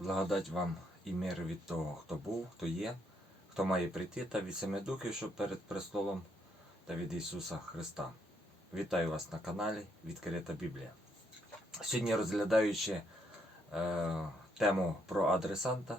Благодать вам і мир від того, хто був, хто є, хто має прийти, та від семи духів, що перед престолом, та від Ісуса Христа. Вітаю вас на каналі Відкрита Біблія. Сьогодні, розглядаючи е, тему про адресанта,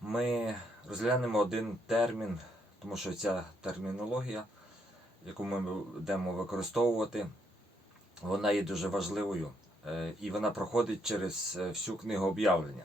ми розглянемо один термін, тому що ця термінологія, яку ми будемо використовувати, вона є дуже важливою. Е, І вона проходить через е, всю книгу об'явлення.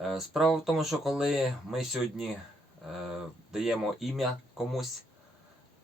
Е, Справа в тому, що коли ми сьогодні е, даємо ім'я комусь,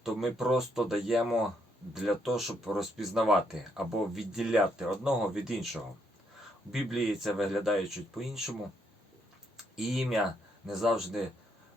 то ми просто даємо для того, щоб розпізнавати або відділяти одного від іншого. У Біблії це виглядає чуть по-іншому. І ім'я не завжди,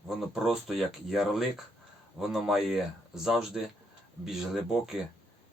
воно просто як ярлик, воно має завжди більш глибоке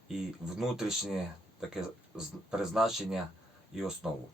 і внутрішнє таке призначення і основу.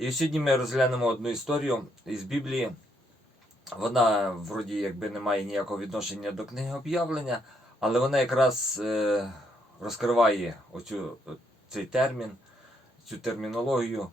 І сьогодні ми розглянемо одну історію із Біблії. Вона, вроді, якби не має ніякого відношення до книги об'явлення, але вона якраз е, розкриває оцю, цей термін, цю термінологію,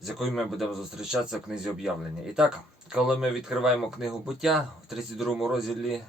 з якою ми будемо зустрічатися в книзі об'явлення. І так, коли ми відкриваємо книгу буття в 32 розділі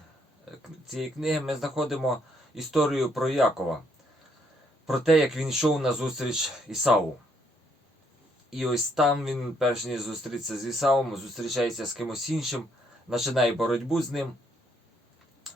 е, цієї книги, ми знаходимо історію про Якова, про те, як він йшов на зустріч Ісаву. І ось там він, перш ніж зустрітися з Ісавом, зустрічається з кимось іншим, починає боротьбу з ним.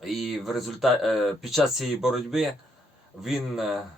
І в результаті, під час цієї боротьби він е,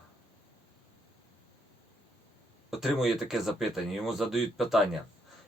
отримує таке запитання. Йому задають питання.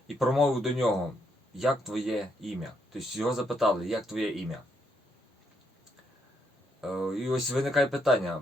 І промовив до нього, як твоє ім'я? Тобто його запитали, як твоє ім'я? Е, І ось виникає питання: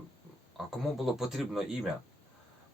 а кому було потрібно ім'я?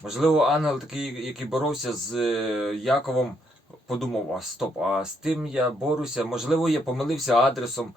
Можливо, ангел такий, який боровся з е, Яковом, подумав: а стоп, а з тим я борюся. Можливо, я помилився адресом,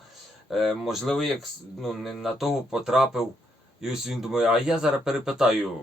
е, можливо, я ну, не на того потрапив. І ось він думає, а я зараз перепитаю,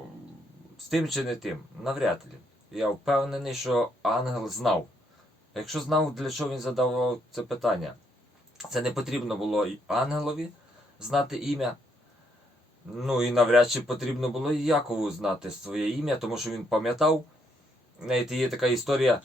з тим чи не тим. Навряд ли. Я впевнений, що ангел знав. Якщо знав, для чого він задавав це питання, це не потрібно було ангелові знати ім'я. Ну і навряд чи потрібно було Якову знати своє ім'я, тому що він пам'ятав. Знаєте, є така історія.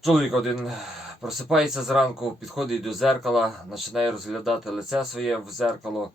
Чоловік один просипається зранку, підходить до зеркала, починає розглядати лице своє в зеркало.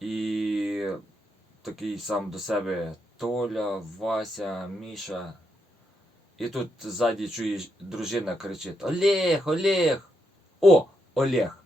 І такий сам до себе Толя, Вася, Міша. І тут ззаді чує дружина кричить: Олег, Олег! О, Олег!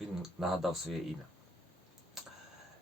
Він нагадав своє ім'я.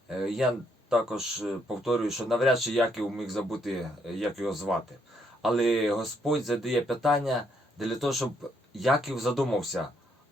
Е, Я також е, повторюю, що навряд чи Яків міг забути, е, як його звати. Але Господь задає питання для того, щоб Яків задумався,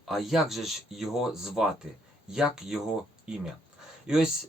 а як же ж його звати, як його ім'я. І ось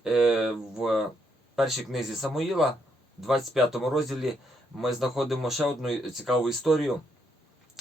в першій книзі Самуїла, 25 розділі, ми знаходимо ще одну цікаву історію.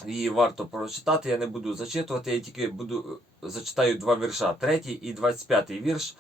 Її варто прочитати, я не буду зачитувати, я тільки буду зачитаю два вірша, третій і 25 вірш.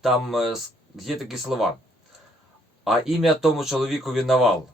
Там е, є такі слова. А ім'я тому чоловікові Навал.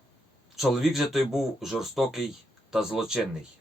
Чоловік же той був жорстокий та злочинний.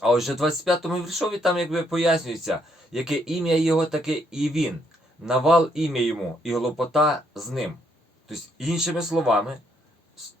А ось же 25-му віршові там якби пояснюється, яке ім'я його, таке і він. Навал ім'я йому, і глупота з ним. Тобто, іншими словами,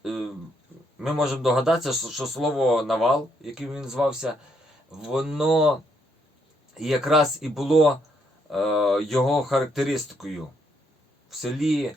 е, ми можемо догадатися, що, слово Навал, яким він звався, воно якраз і було його характеристикою. В селі е,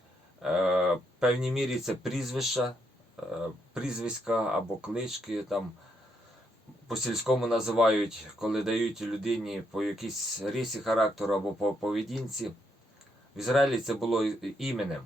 в певній мірі це прізвища, е, прізвиська або клички там по сільському називають, коли дають людині по якійсь рисі характеру або по поведінці. В Ізраїлі це було іменем,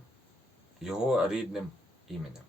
його рідним іменем.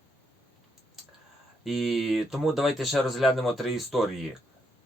І тому давайте ще розглянемо три історії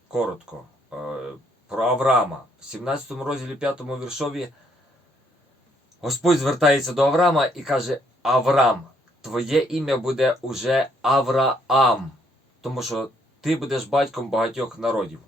коротко. Про Авраама. В 17 розділі 5 віршові Господь звертається до Авраама і каже: Авраам, твоє ім'я буде уже Авраам, тому що ти будеш батьком багатьох народів.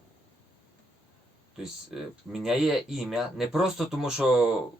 Тобто е, міняє ім'я не просто тому, що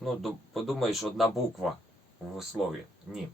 ну, подумаєш, одна буква в слові. Ні.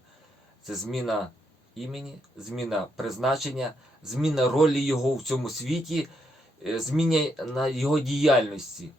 Це зміна імені, зміна призначення, зміна ролі його в цьому світі, е, на його діяльності.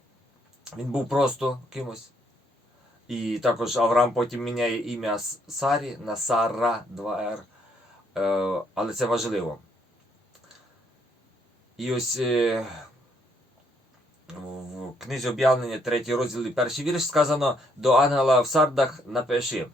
Він був просто кимось. І також Авраам потім міняє ім'я Сарі на Сара 2Р. Е, але це важливо. І ось е, в книзі об'явлення, третій розділ і перший вірш сказано до ангела в сардах напиши.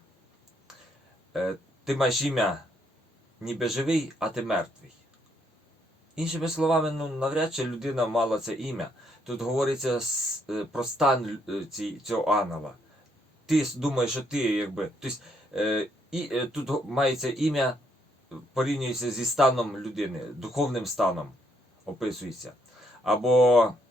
Ти маєш ім'я ніби живий, а ти мертвий. Іншими словами, ну, навряд чи людина мала це ім'я. Тут говориться е, про стан е, цього ангела. Ти думаєш, що ти якби. Тобто, і, тут мається ім'я, порівнюється зі станом людини, духовним станом описується. Або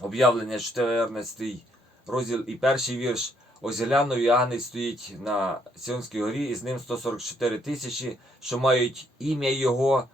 об'явлення 14 розділ і перший вірш. Ось глянув і стоїть на Сіонській горі, і з ним 144 тисячі, що мають ім'я Його,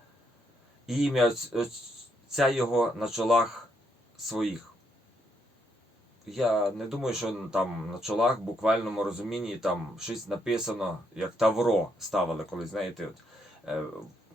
і ім'я Отця Його на чолах своїх. Я не думаю, що там на чолах в буквальному розумінні там щось написано, як Тавро ставили, коли, знаєте, от, е,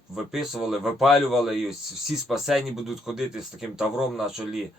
виписували, випалювали, і ось всі спасені будуть ходити з таким тавром на чолі.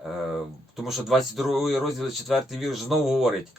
Е, Тому що 22 розділ, 4 вірш знову говорить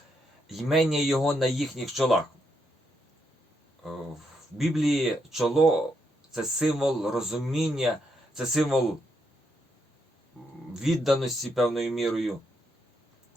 ймення його на їхніх чолах. Е, В Біблії чоло це символ розуміння, це символ відданості певною мірою,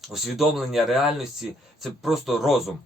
усвідомлення реальності, це просто розум.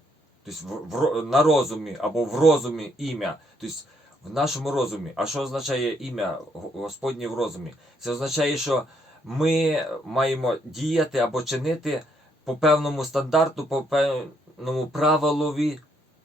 Тобто на розумі або в розумі ім'я. Тобто в нашому розумі. А що означає ім'я Го- Господнє в розумі? Це означає, що ми маємо діяти або чинити по певному стандарту, по певному правилові,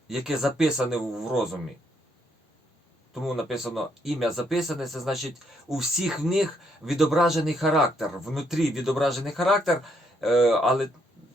яке записане в розумі. Тому написано ім'я записане, це значить у всіх в них відображений характер, внутрі відображений характер, е, але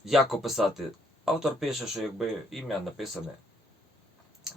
як описати? Автор пише, що якби ім'я написане.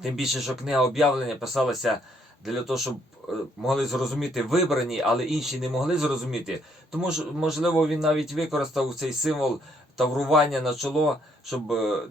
Тим більше, що книга об'явлення писалася для того, щоб е, могли зрозуміти вибрані, але інші не могли зрозуміти. Тому можливо, він навіть використав цей символ таврування на чоло, щоб е,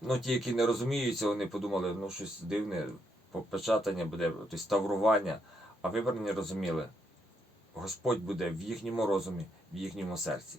ну, ті, які не розуміються, вони подумали, ну щось дивне, попечатання буде, тобто таврування, а вибрані розуміли. Господь буде в їхньому розумі, в їхньому серці.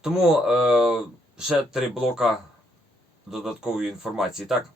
Тому е, ще три блока додаткової інформації. Так,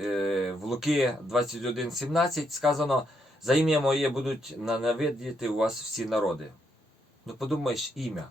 е, в Луки 21.17 сказано: за ім'я моє будуть ненавидіти у вас всі народи. Ну, подумаєш, ім'я.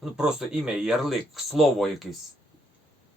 Ну, просто ім'я, ярлик, слово якесь.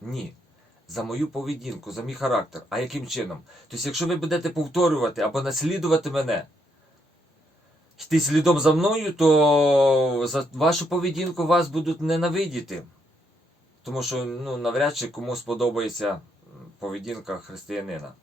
Ні. За мою поведінку, за мій характер. А яким чином? Тобто, якщо ви будете повторювати або наслідувати мене, йти слідом за мною, то за вашу поведінку вас будуть ненавидіти. Тому що ну, навряд чи комусь сподобається поведінка християнина.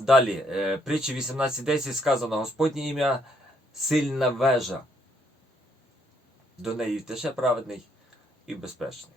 Далі, е, притчі 18.10 сказано: Господнє ім'я сильна вежа. До неї тече праведний і безпечний.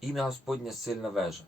Ім'я Господнє сильна вежа.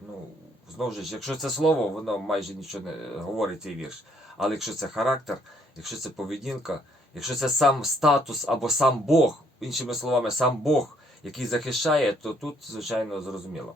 Ну, знову ж, якщо це слово, воно майже нічого не говорить цей вірш. Але якщо це характер, якщо це поведінка, якщо це сам статус або сам Бог, іншими словами, сам Бог, який захищає, то тут, звичайно, зрозуміло.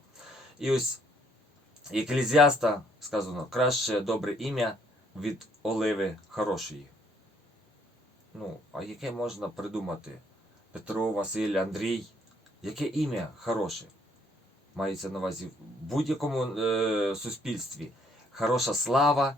І ось Еклезіаста сказано, краще добре ім'я від оливи хорошої. Ну, а яке можна придумати? Петро, Василь, Андрій. Яке ім'я хороше? Мається на увазі в будь-якому е, суспільстві. Хороша слава,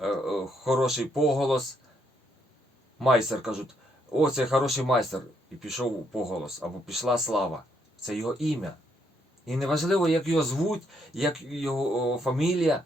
е, е, хороший поголос. Майстер кажуть, о, це хороший майстер. І пішов поголос, або пішла слава. Це його ім'я. І неважливо, як його звуть, як його фамілія,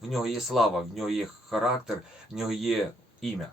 в нього є слава, в нього є характер, в нього є ім'я.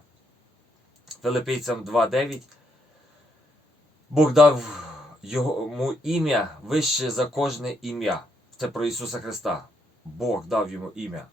Филиппійцям 2.9 Бог дав йому ім'я вище за кожне ім'я. Це про Ісуса Христа. Бог дав йому ім'я.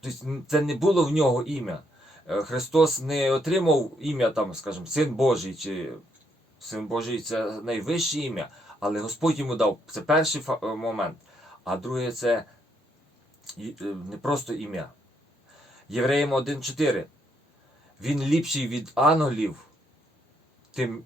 Тобто це не було в нього ім'я. Е, Христос не отримав ім'я, там, скажімо, Син Божий чи Син Божий це найвище ім'я, але Господь йому дав. Це перший е, момент. А друге це е, не просто ім'я. Євреям 1.4. Він ліпший від ангелів, тим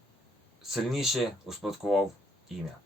сильніше успадкував ім'я.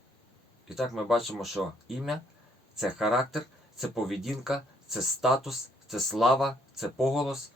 І так ми бачимо, що ім'я це характер, це поведінка, це статус, це слава, це поголос,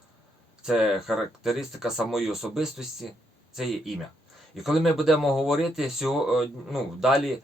це характеристика самої особистості, це є ім'я. І коли ми будемо говорити е, ну, далі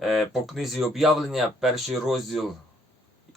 е, по книзі об'явлення, перший розділ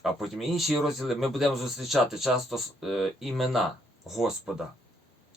а потім інші розділи, ми будемо зустрічати часто е, імена Господа.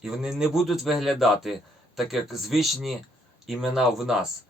І вони не будуть виглядати так, як звичні імена в нас,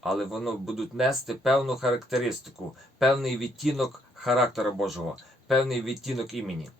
але воно будуть нести певну характеристику, певний відтінок характера Божого, певний відтінок імені.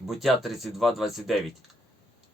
Буття 32.29.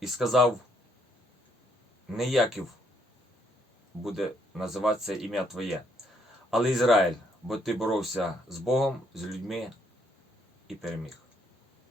І сказав, не Яків буде називатися ім'я Твоє, але Ізраїль, бо ти боровся з Богом, з людьми і переміг.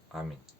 Амінь.